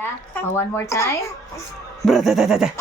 Yeah? Oh, one more time? Bra-da-da-da-da.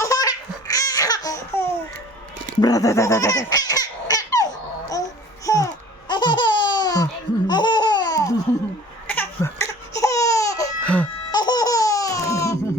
Bra-da-da-da-da.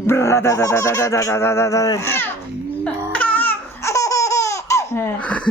Bra-da-da-da-da-da-da-da-da.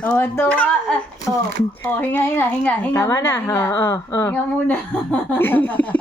oh, tuwa. Ah, Oh, oh, hinga, hinga, hinga. hinga Tama muna, na. Hinga. Oo, oo, oo. Hinga muna.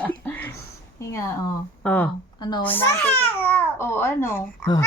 hinga, oh. Oh. Ano, inaantay ka. Oh, ano? Oh.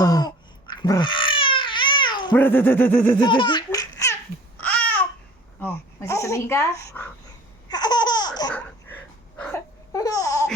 Oh. Bra. Bra-da-da-da-da-da-da. Oh, magsasabihin ka?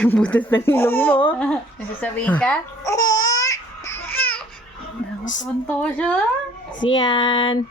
Butas ng ilong mo. Magsasabihin ka? Nakakatawa siya. Siyan.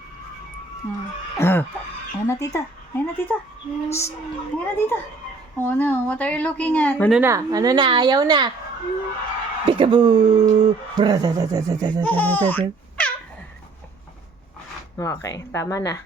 Hmm. Ah. Ayan na, tita. Ayan na, tita. Ayan na, tita. Oh no, what are you looking at? Ano na? Ano na? Ayaw na! Peekaboo! Okay, tama na.